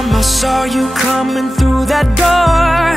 time I saw you coming through that door.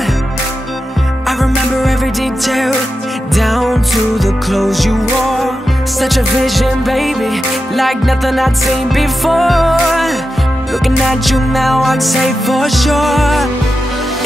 I remember every detail Down to the clothes you wore. Such a vision, baby Like nothing I'd seen before. Looking at you now, I'd say for sure.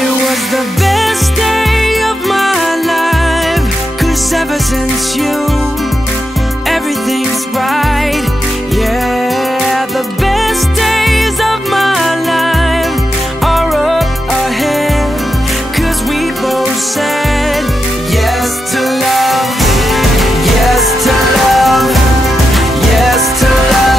It was the best day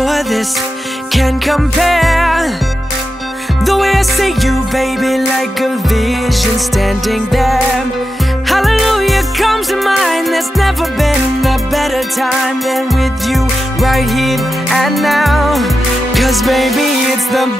before this Can compare. The way I see you, baby Like a vision standing there. Hallelujah comes to mind. There's never been a better time Than with you right here and now. Cause baby it's the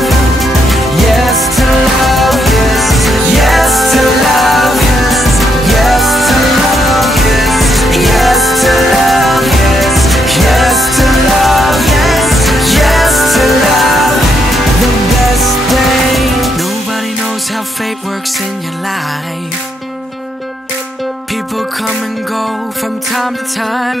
time to time.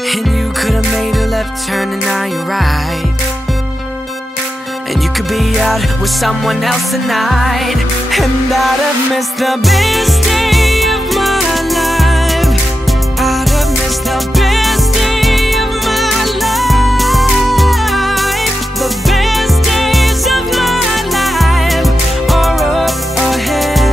And you could have made a left turn and now you're right. And you could be out with someone else tonight. And I'd have missed the best day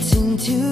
It's intuition,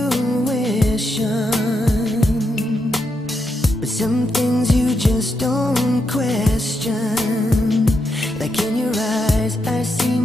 but some things you just don't question. Like in your eyes, I see